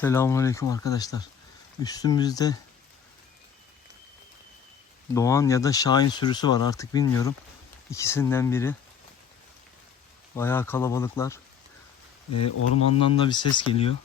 Selamünaleyküm arkadaşlar. Üstümüzde Doğan ya da Şahin sürüsü var artık bilmiyorum. İkisinden biri. Bayağı kalabalıklar. Ee, ormandan da bir ses geliyor.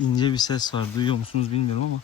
İnce bir ses var. Duyuyor musunuz bilmiyorum ama.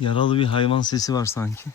Yaralı bir hayvan sesi var sanki.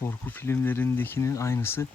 Korku filmlerindekinin aynısı.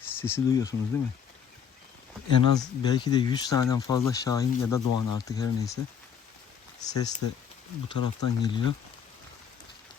Sesi duyuyorsunuz değil mi? En az belki de 100 taneden fazla Şahin ya da Doğan artık her neyse. Ses de bu taraftan geliyor.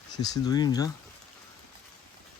Sesi duyunca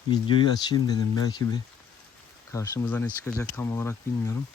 videoyu açayım dedim. Belki bir karşımıza ne çıkacak tam olarak bilmiyorum.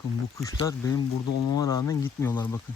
Bakın bu kuşlar benim burada olmama rağmen gitmiyorlar bakın.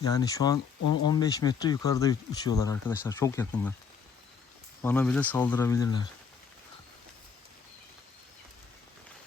Yani şu an 10-15 metre yukarıda uçuyorlar arkadaşlar. Çok yakınlar. Bana bile saldırabilirler.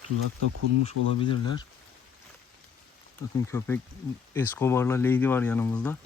Tuzakta kurmuş olabilirler. Bakın köpek Escobar'la Lady var yanımızda.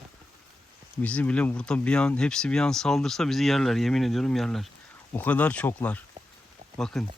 Bizi bile burada bir an hepsi bir an saldırsa bizi yerler. Yemin ediyorum yerler. O kadar çoklar. Bakın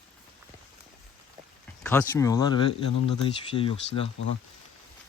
kaçmıyorlar ve yanımda da hiçbir şey yok. Silah falan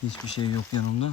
hiçbir şey yok yanımda.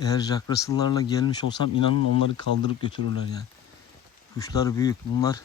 Eğer Jack Russell'larla gelmiş olsam inanın onları kaldırıp götürürler yani. Kuşlar büyük. Bunlar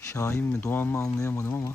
Şahin mi Doğan mı anlayamadım ama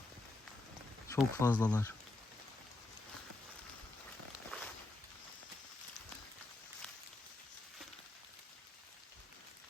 çok fazlalar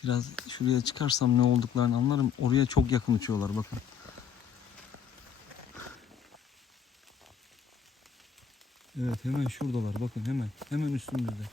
Biraz şuraya çıkarsam ne olduklarını anlarım. Oraya çok yakın uçuyorlar bakın. Evet hemen şuradalar bakın hemen. Hemen üstümüzde.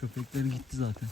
Köpekler gitti zaten.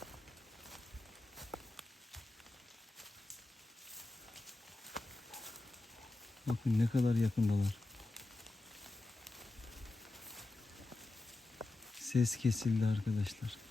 Bakın ne kadar yakındalar. Ses kesildi arkadaşlar.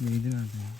Neydi nerede ya?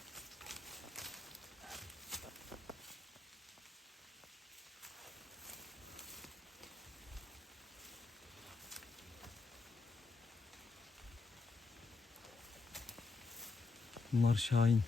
Bunlar Şahin.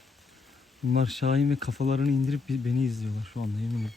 Bunlar Şahin ve kafalarını indirip beni izliyorlar şu anda yemin ederim.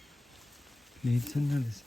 Neydi sen neredesin?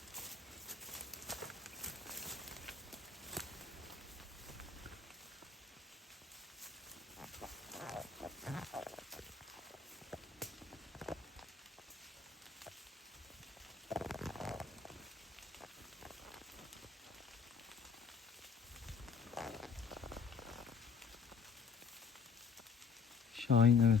Şahin evet.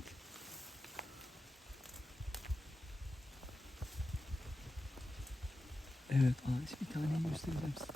Evet, aa, bir taneyi göstereceğim size.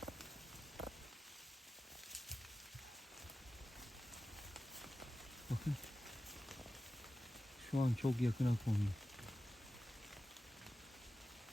Bakın. Şu an çok yakına konuyor.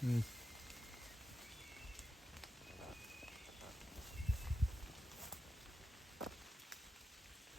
Evet.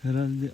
Herhalde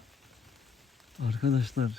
Arkadaşlar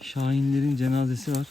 Şahinlerin cenazesi var.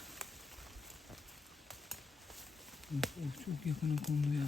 Of, çok yakına kondu ya.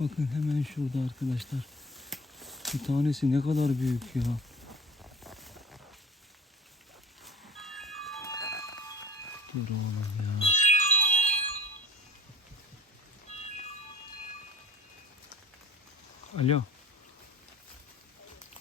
Bakın hemen şurada arkadaşlar. Bir tanesi ne kadar büyük ya. Dur oğlum ya. Alo.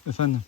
Efendim.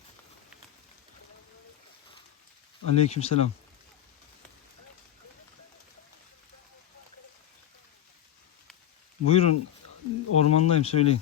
Aleykümselam. Buyurun ormandayım söyleyin.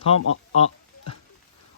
Tamam A, A,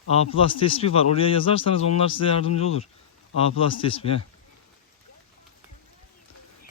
A plus tespih var. Oraya yazarsanız onlar size yardımcı olur. A plus tespih.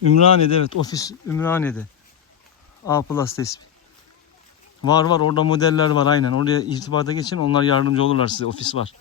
Ümraniye'de evet ofis Ümraniye'de. A plus tespih. Var var orada modeller var aynen. Oraya irtibata geçin onlar yardımcı olurlar size ofis var.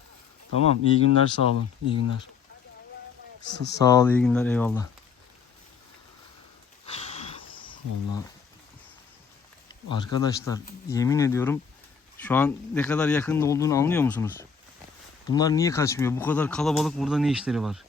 Tamam iyi günler sağ olun. İyi günler. S- sağ ol iyi günler eyvallah. Vallahi arkadaşlar yemin ediyorum şu an ne kadar yakında olduğunu anlıyor musunuz? Bunlar niye kaçmıyor? Bu kadar kalabalık burada ne işleri var?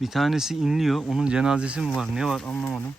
Bir tanesi inliyor. Onun cenazesi mi var? Ne var anlamadım.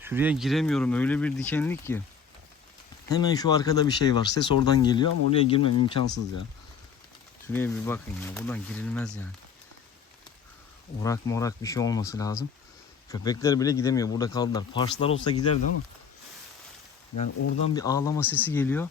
Şuraya giremiyorum. Öyle bir dikenlik ki. Hemen şu arkada bir şey var. Ses oradan geliyor ama oraya girmem imkansız ya. Şuraya bir bakın ya. Buradan girilmez yani. Orak morak bir şey olması lazım. Köpekler bile gidemiyor. Burada kaldılar. Parslar olsa giderdi ama. Yani oradan bir ağlama sesi geliyor.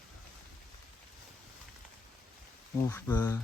Of be.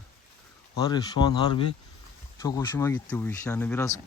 Var ya şu an harbi çok hoşuma gitti bu iş. Yani biraz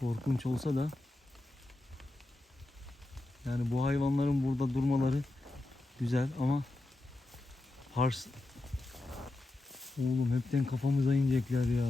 korkunç olsa da yani bu hayvanların burada durmaları güzel ama Pars Oğlum hepten kafamıza inecekler ya.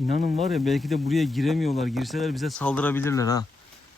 İnanın var ya belki de buraya giremiyorlar. Girseler bize saldırabilirler ha.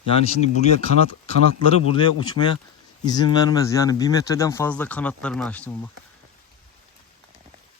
Yani şimdi buraya kanat kanatları buraya uçmaya izin vermez. Yani bir metreden fazla kanatlarını açtım bak.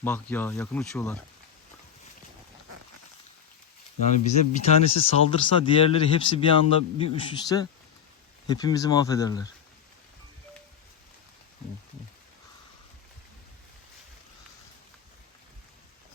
Bak ya yakın uçuyorlar. Yani bize bir tanesi saldırsa diğerleri hepsi bir anda bir üşüşse hepimizi mahvederler.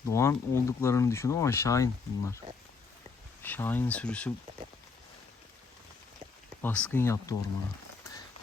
Doğan olduklarını düşündüm ama Şahin bunlar. Şahin sürüsü baskın yaptı ormana.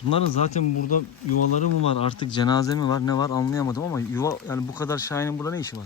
Bunların zaten burada yuvaları mı var artık cenaze mi var ne var anlayamadım ama yuva yani bu kadar Şahin'in burada ne işi var?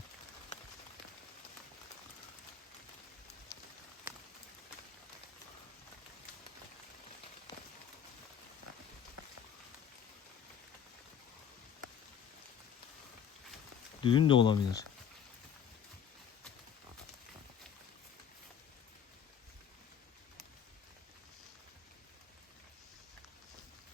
Düğün de olabilir.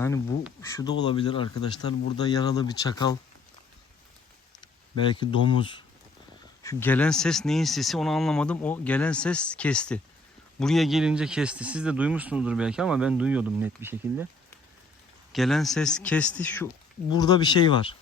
Yani bu şu da olabilir arkadaşlar. Burada yaralı bir çakal. Belki domuz. Şu gelen ses neyin sesi onu anlamadım. O gelen ses kesti. Buraya gelince kesti. Siz de duymuşsunuzdur belki ama ben duyuyordum net bir şekilde. Gelen ses kesti. Şu burada bir şey var.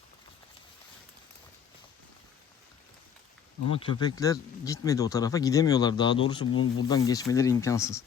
Ama köpekler gitmedi o tarafa. Gidemiyorlar. Daha doğrusu bu- buradan geçmeleri imkansız.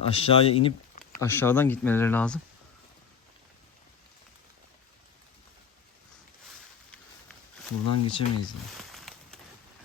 Aşağıya inip aşağıdan gitmeleri lazım. Buradan geçemeyiz. Yani.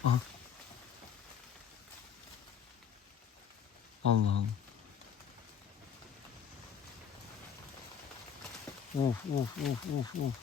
Aha. Allah Allah. Of of of of of.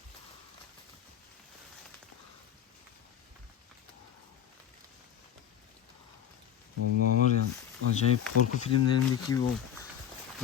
Vallahi var ya acayip korku filmlerindeki gibi oldu.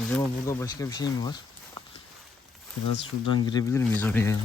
Acaba burada başka bir şey mi var? Biraz şuradan girebilir miyiz oraya ya?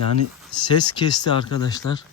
Yani ses kesti arkadaşlar.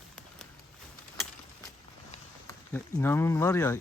Ya inanın var ya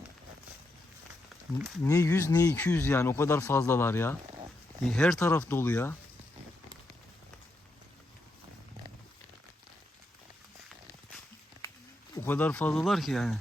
ne 100 ne 200 yani o kadar fazlalar ya. Her taraf dolu ya. O kadar fazlalar ki yani.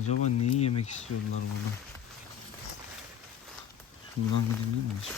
Acaba neyi yemek istiyorlar burada? Şuradan gidebilir miyiz?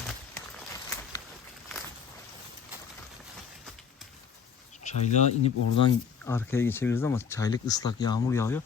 Çaylığa inip oradan arkaya geçebiliriz ama çaylık ıslak yağmur yağıyor.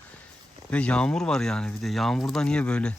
Ve yağmur var yani bir de. Yağmurda niye böyle?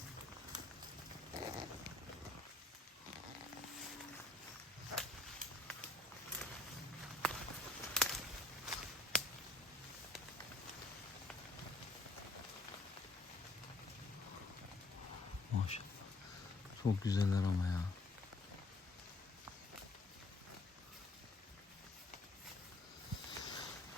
Çok güzeller ama ya.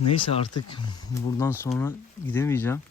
Neyse artık buradan sonra gidemeyeceğim.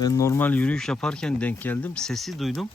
Ben normal yürüyüş yaparken denk geldim. Sesi duydum.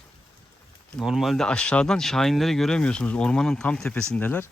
Normalde aşağıdan şahinleri göremiyorsunuz. Ormanın tam tepesindeler.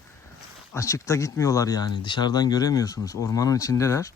Açıkta gitmiyorlar yani. Dışarıdan göremiyorsunuz. Ormanın içindeler.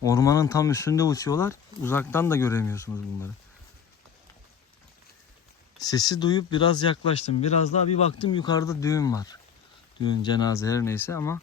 Ormanın tam üstünde uçuyorlar. Uzaktan da göremiyorsunuz bunları. Sesi duyup biraz yaklaştım. Biraz daha bir baktım yukarıda düğün var. Düğün, cenaze her neyse ama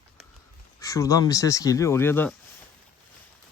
şuradan bir ses geliyor. Oraya da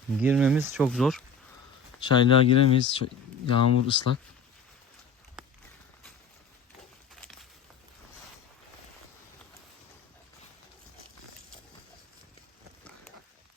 girmemiz çok zor. Çaylığa giremeyiz. Yağmur ıslak.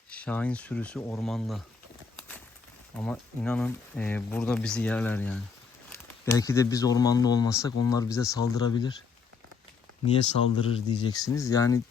Şahin sürüsü ormanda. Ama inanın e, burada bizi yerler yani. Belki de biz ormanda olmazsak onlar bize saldırabilir. Niye saldırır diyeceksiniz. Yani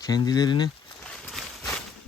kendilerini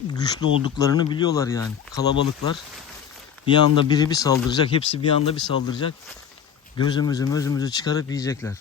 güçlü olduklarını biliyorlar yani. Kalabalıklar. Bir anda biri bir saldıracak. Hepsi bir anda bir saldıracak. Gözümüzü gözümüzü çıkarıp yiyecekler.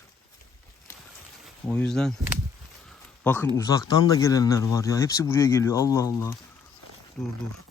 O yüzden bakın uzaktan da gelenler var ya. Hepsi buraya geliyor. Allah Allah. Dur dur.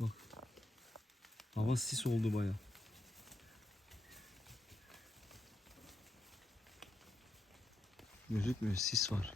Bak. Hava sis oldu baya. Gözükmüyor. Sis var.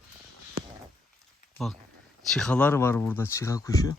Bak. Çikalar var burada. Çika kuşu.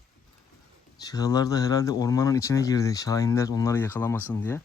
Çikalar da herhalde ormanın içine girdi. Şahinler onları yakalamasın diye.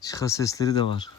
Çika sesleri de var.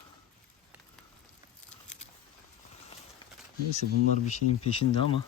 Neyse bunlar bir şeyin peşinde ama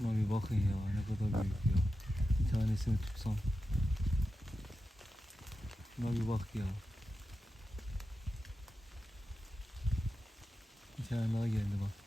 Şuna bir bakın ya ne kadar büyük ya. Bir tanesini tutsam. Şuna bir bak ya. Bir tane daha geldi bak.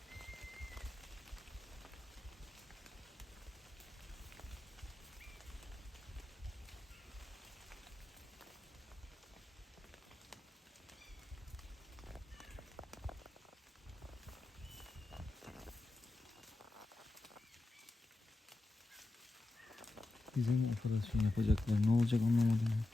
Yapacaklar. Ne olacak anlamadım. ya.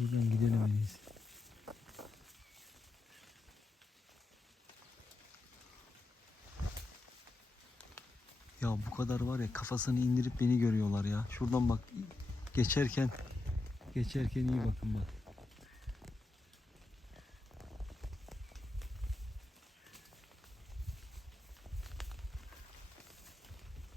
Buradan gidelim en iyisi. Ya bu kadar var ya kafasını indirip beni görüyorlar ya. Şuradan bak geçerken geçerken iyi bakın bak.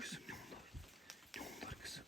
Kızım ne onlar? Ne onlar kızım?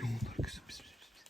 Ne onlar kızım? Pis, pis, pis, pis.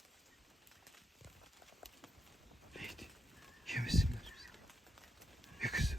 Neydi? Yemesinler bizi. Ya kızım?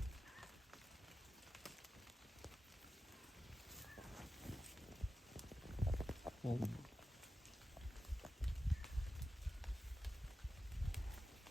Oğlum.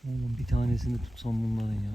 Oğlum bir tanesini tutsam bunların ya.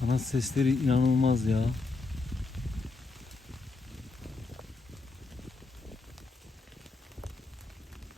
Kanat sesleri inanılmaz ya.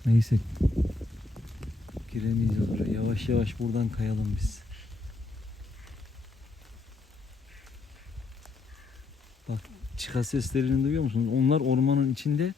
Neyse. Giremeyeceğiz oraya. Yavaş yavaş buradan kayalım biz. Bak çıka seslerini duyuyor musunuz? Onlar ormanın içinde.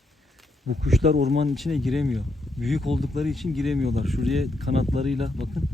Bu kuşlar ormanın içine giremiyor. Büyük oldukları için giremiyorlar. Şuraya kanatlarıyla bakın.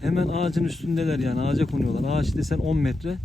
Hemen ağacın üstündeler yani ağaca konuyorlar. Ağaç desen 10 metre.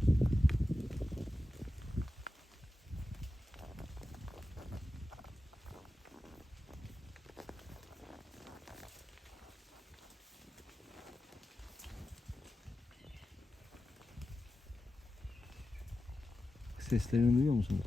Seslerini duyuyor musunuz?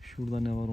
Şurada ne var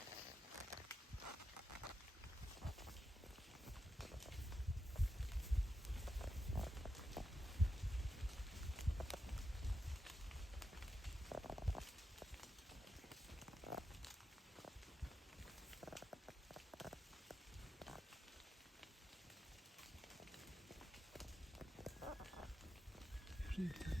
bakayım.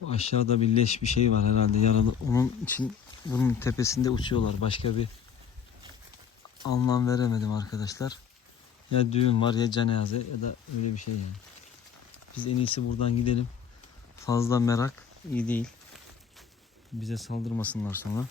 Bu aşağıda bir leş bir şey var herhalde yaralı. Onun için bunun tepesinde uçuyorlar. Başka bir anlam veremedim arkadaşlar. Ya düğün var ya cenaze ya da öyle bir şey yani. Biz en iyisi buradan gidelim. Fazla merak iyi değil. Bize saldırmasınlar sonra.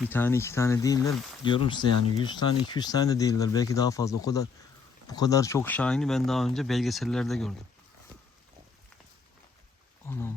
Bir tane iki tane değiller diyorum size yani 100 tane 200 tane de değiller belki daha fazla o kadar bu kadar çok şahini ben daha önce belgesellerde gördüm. Anam.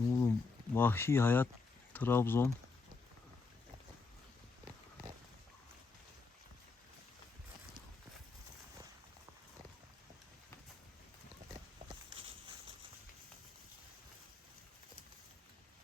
Oğlum vahşi hayat Trabzon.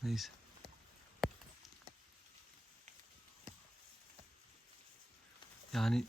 Neyse. Yani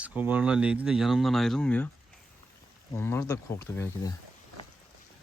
Escobar'la Lady de yanımdan ayrılmıyor. Onlar da korktu belki de.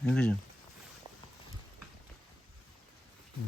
Ne diyeceğim? Hmm,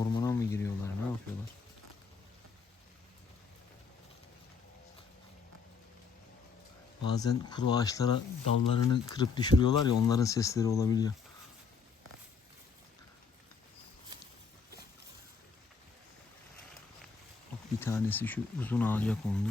Ormana mı giriyorlar? Ne yapıyorlar? Bazen kuru ağaçlara dallarını kırıp düşürüyorlar ya onların sesleri olabiliyor. Bak bir tanesi şu uzun ağaca kondu.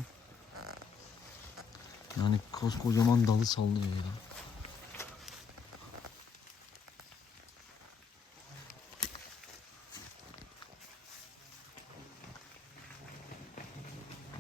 Yani koskocaman dalı sallıyor ya.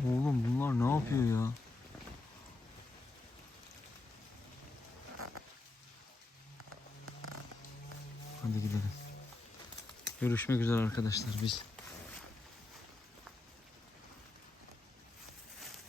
Oğlum bunlar ne yapıyor ya? Hadi gidelim. Görüşmek üzere arkadaşlar biz.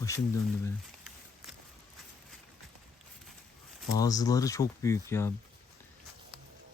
Başım döndü benim. Bazıları çok büyük ya.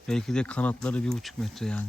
Belki de kanatları bir buçuk metre yani.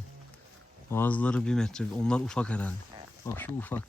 Bazıları bir metre. Onlar ufak herhalde. Bak şu ufak.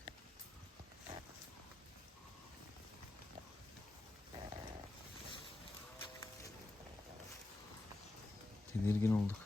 Tedirgin olduk.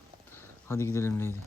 Hadi gidelim Leydi.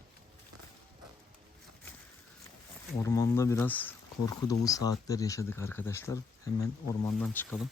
Ormanda biraz korku dolu saatler yaşadık arkadaşlar. Hemen ormandan çıkalım.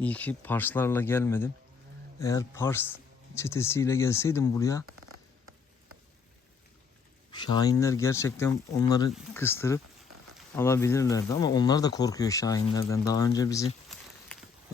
İyi ki Parslarla gelmedim. Eğer Pars çetesiyle gelseydim buraya Şahinler gerçekten onları kıstırıp alabilirlerdi ama onlar da korkuyor Şahinlerden. Daha önce bizi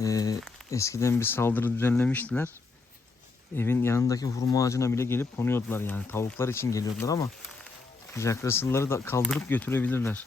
e, eskiden bir saldırı düzenlemiştiler. Evin yanındaki hurma ağacına bile gelip konuyordular yani. Tavuklar için geliyordular ama Jack da kaldırıp götürebilirler.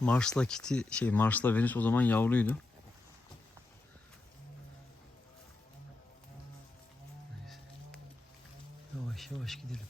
Mars'la Kitty şey Mars'la Venüs o zaman yavruydu. Yavaş yavaş gidelim.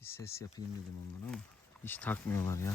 Bir ses yapayım dedim onlara ama hiç takmıyorlar ya.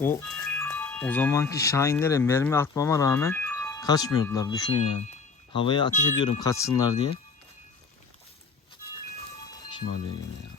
O o zamanki Şahinlere mermi atmama rağmen kaçmıyordular düşünün yani. Havaya ateş ediyorum kaçsınlar diye. Kim arıyor yine ya?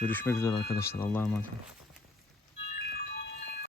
Görüşmek üzere arkadaşlar. Allah'a emanet olun.